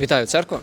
Вітаю церква.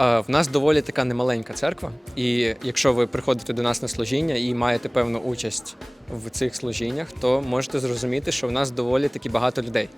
Е, В нас доволі така немаленька церква, і якщо ви приходите до нас на служіння і маєте певну участь в цих служіннях, то можете зрозуміти, що в нас доволі таки багато людей.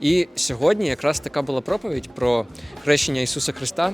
І сьогодні якраз така була проповідь про хрещення Ісуса Христа.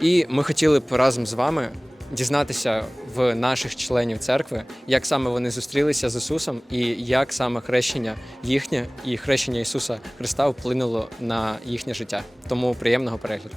І ми хотіли б разом з вами дізнатися в наших членів церкви, як саме вони зустрілися з Ісусом, і як саме хрещення їхнє і хрещення Ісуса Христа вплинуло на їхнє життя. Тому приємного перегляду.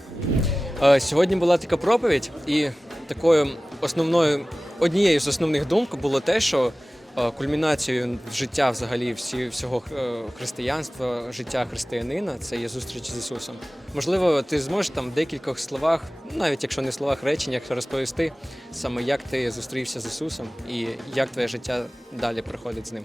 Е, Сьогодні була така проповідь, і такою основною однією з основних думок було те, що кульмінацією життя взагалі всі, всього е, християнства, життя християнина це є зустріч з Ісусом. Можливо, ти зможеш там в декількох словах, навіть якщо не словах реченнях, розповісти саме як ти зустрівся з Ісусом і як твоє життя далі проходить з ним.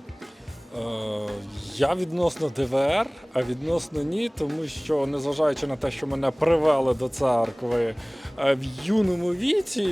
Е, Я відносно ДВР, а відносно ні, тому що незважаючи на те, що мене привели до церкви е, в юному віці,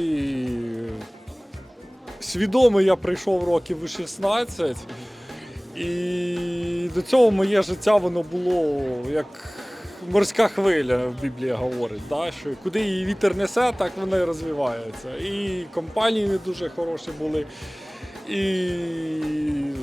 свідомо я прийшов років у 16, і до цього моє життя воно було як морська хвиля, в Біблії говорить, да? що куди її вітер несе, так вона і розвивається. І компанії не дуже хороші були і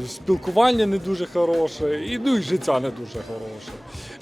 спілкування не дуже хороше, і ну і життя не дуже хороше.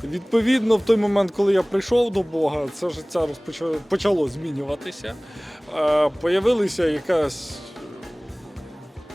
Відповідно, в той момент, коли я прийшов до Бога, це життя розпочало почало змінюватися. Е, Появилася якась,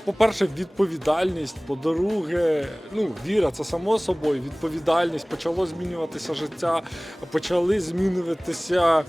по-перше, відповідальність, по-друге, ну, віра, це само собою, відповідальність, почало змінюватися життя, почали змінюватися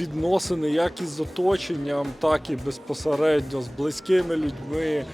відносини як із оточенням, так і безпосередньо з близькими людьми.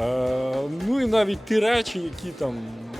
Е, ну і навіть ті речі, які там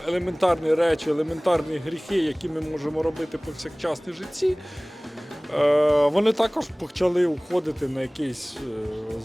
елементарні речі, елементарні гріхи, які ми можемо робити повсякчасно в житті. Е, Вони також почали уходити на якийсь е,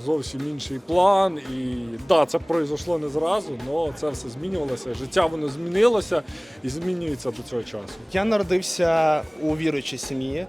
зовсім інший план. І да, це пройшло не зразу, але це все змінювалося. Життя воно змінилося і змінюється до цього часу. Я народився у віруючій сім'ї.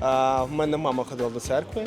В мене мама ходила до церкви.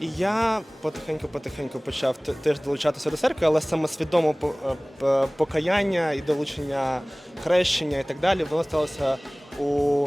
І я потихеньку-потихеньку почав теж долучатися до церкви, але саме свідомо по- е, покаяння і долучення хрещення і так далі, воно сталося у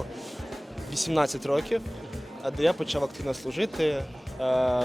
18 років, де я почав активно служити, е,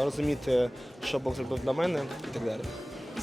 розуміти, що Бог зробив для мене і так далі.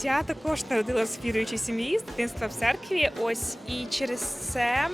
Я також народилась в віруючій сім'ї з дитинства в церкві. Ось і через це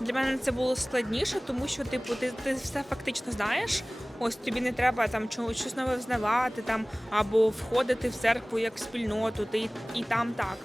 для мене це було складніше, тому що типу ти, ти все фактично знаєш. Ось тобі не треба там щось нове взнавати там або входити в церкву як в спільноту, ти і там так.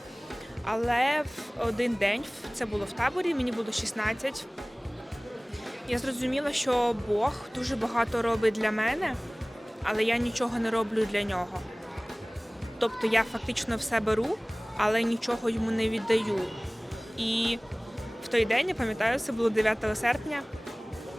Але в один день це було в таборі, мені було 16. Я зрозуміла, що Бог дуже багато робить для мене, але я нічого не роблю для нього. Тобто я фактично все беру, але нічого йому не віддаю. І в той день, я пам'ятаю, це було 9 серпня,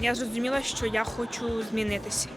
я зрозуміла, що я хочу змінитися.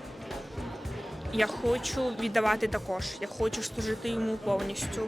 Я хочу віддавати також. Я хочу служити йому повністю.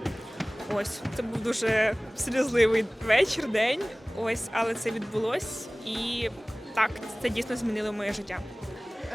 Ось це був дуже сльозливий вечір, день. Ось, але це відбулось, і так, це дійсно змінило моє життя.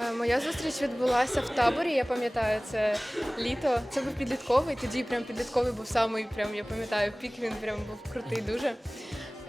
Е, Моя зустріч відбулася в таборі. Я пам'ятаю, це літо. Це був підлітковий. Тоді прям підлітковий був самий, прям я пам'ятаю, пік. Він прям був крутий дуже.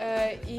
Е, І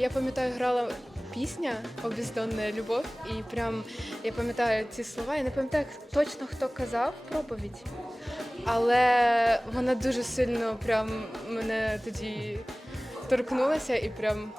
я пам'ятаю, грала пісня Обіздонна любов. І прям я пам'ятаю ці слова. Я не пам'ятаю точно хто казав проповідь, але вона дуже сильно прям мене тоді торкнулася і прям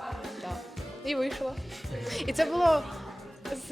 і вийшла. І це було з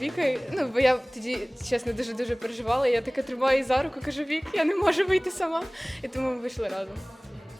Вікою. Ну, бо я тоді, чесно, дуже дуже переживала. Я така тримаю її за руку, кажу, Вік, я не можу вийти сама. І тому ми вийшли разом.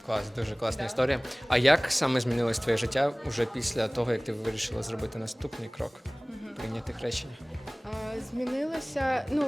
Клас, дуже класна Да. історія. А як саме змінилось твоє життя уже після того, як ти вирішила зробити наступний крок, прийняти хрещення? Змінилося, ну,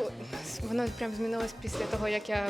воно прям змінилось після того, як я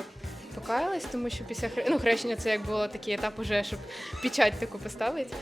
покаялась, тому що після хре- ну, хрещення це як було такий етап уже, щоб печать таку поставити.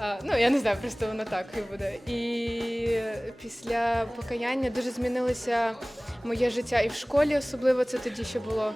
А, ну, я не знаю, просто воно так і буде. І після покаяння дуже змінилося моє життя і в школі, особливо це тоді ще було.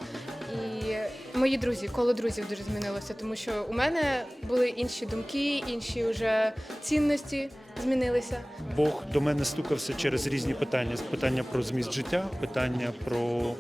І мої друзі, коло друзів дуже змінилося, тому що у мене були інші думки, інші вже цінності змінилися. Бог до мене стукався через різні питання: питання про зміст життя, питання про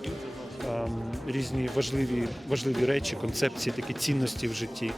різні важливі, важливі речі, концепції, такі цінності в житті.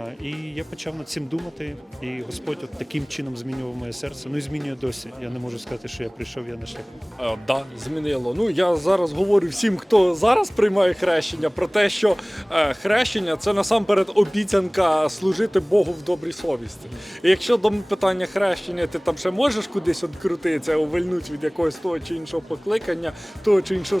І я почав над цим думати, і Господь от таким чином змінював моє серце. Ну і змінює досі. Я не можу сказати, що я прийшов, я на шляху. Е, Да, змінило. Ну я зараз говорю всім, хто зараз приймає хрещення, про те, що е, хрещення це насамперед обіцянка служити Богу в добрій совісті. І якщо до питання хрещення, ти там ще можеш кудись відкрутитися, увильнути від якогось того чи іншого покликання, того чи іншого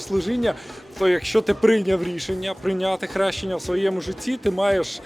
служіння, то якщо ти прийняв рішення прийняти хрещення в своєму житті, ти маєш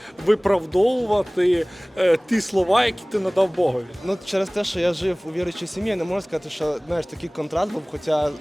виправдовувати е, ті слова, які ти надав Богові. Ну, через те, що я жив у віруючій сім'ї, не можу сказати, що знаєш, такий контраст був. Хоча, е,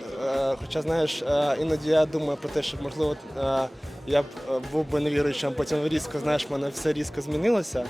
хоча знаєш, е, іноді я думаю про те, що можливо е, я б е, був би невіруючим, потім різко, знаєш, в мене все різко змінилося.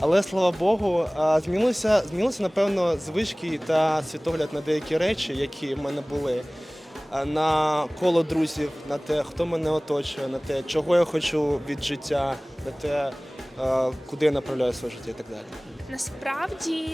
Але слава Богу, е, змінилося, змінилося, напевно, звички та світогляд на деякі речі, які в мене були. Е, На коло друзів, на те, хто мене оточує, на те, чого я хочу від життя, на те, е, куди я направляю своє життя і так далі. Насправді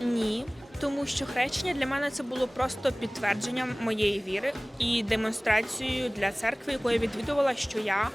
ні, тому що хрещення для мене це було просто підтвердженням моєї віри і демонстрацією для церкви, яку я відвідувала, що я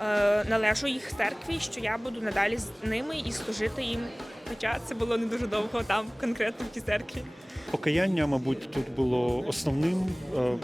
е, належу їх церкві, що я буду надалі з ними і служити їм. Хоча це було не дуже довго там, конкретно в тій церкві. Покаяння, мабуть, тут було основним, е,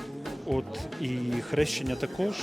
от і хрещення також,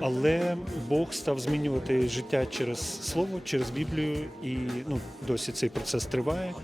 але Бог став змінювати життя через слово, через Біблію, і ну досі цей процес триває.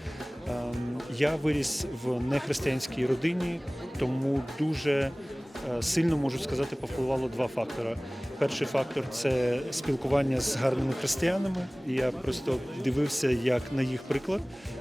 Ем, Я виріс в нехристиянській родині, тому дуже сильно можу сказати, повпливало два фактори. Перший фактор це спілкування з гарними християнами. Я просто дивився як на їх приклад.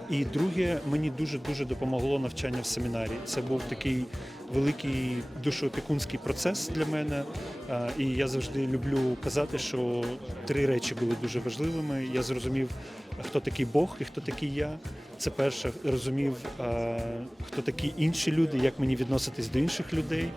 І друге, мені дуже дуже допомогло навчання в семінарі. Це був такий великий душоопікунський процес для мене. Е, І я завжди люблю казати, що три речі були дуже важливими. Я зрозумів, хто такий Бог і хто такий я. Це перше, розумів, е, хто такі інші люди, як мені відноситись до інших людей,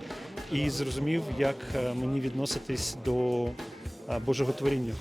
і зрозумів, як е, мені відноситись до е, Божого творіння.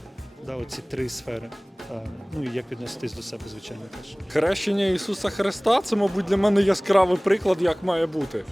Да, оці три сфери. Е, Ну і як відноситись до себе, звичайно, теж. Хрещення Ісуса Христа це, мабуть, для мене яскравий приклад, як має бути.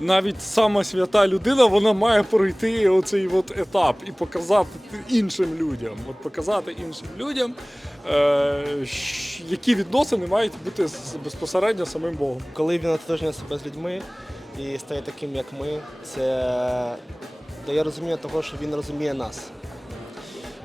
Навіть сама свята людина вона має пройти оцей от етап і показати іншим людям. От показати іншим людям, е, які відносини мають бути з- безпосередньо самим Богом. Коли він ототожнює себе з людьми і стає таким, як ми, це дає розуміння того, що він розуміє нас.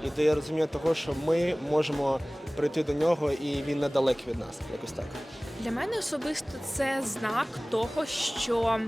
І дає розуміння того, що ми можемо прийти до нього і він недалекий від нас. Якось так. Для мене особисто це знак того, що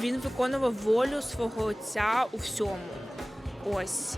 він виконував волю свого отця у всьому. Ось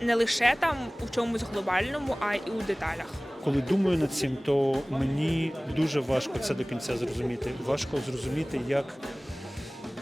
не лише там у чомусь глобальному, а й у деталях. Коли думаю над цим, то мені дуже важко це до кінця зрозуміти. Важко зрозуміти, як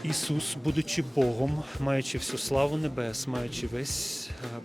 Ісус, будучи Богом, маючи всю славу небес, маючи весь е,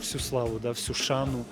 всю славу, да, всю шану,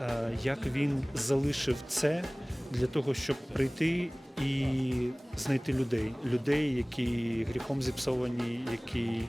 е, як він залишив це для того, щоб прийти і знайти людей, людей, які гріхом зіпсовані, які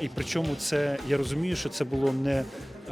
і причому це я розумію, що це було не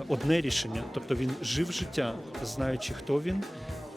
одне рішення. Тобто він жив життя, знаючи, хто він,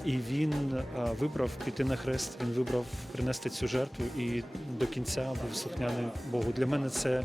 і він а, вибрав піти на хрест. Він вибрав принести цю жертву і до кінця був слухняний Богу. Для мене це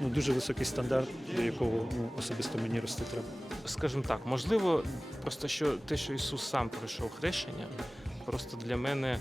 ну дуже високий стандарт, до якого ну особисто мені рости треба. скажімо так, можливо, просто що те, що Ісус сам пройшов хрещення, просто для мене е,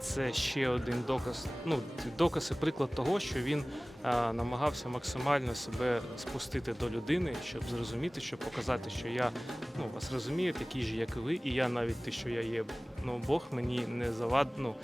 це ще один доказ, ну, доказ і приклад того, що він е, намагався максимально себе спустити до людини, щоб зрозуміти, щоб показати, що я ну, вас розумію, такий же, як і ви, і я навіть те, що я є, ну, Бог мені не завад, ну,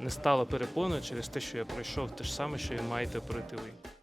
не стало перепоною через те, що я пройшов те ж саме, що і маєте пройти ви.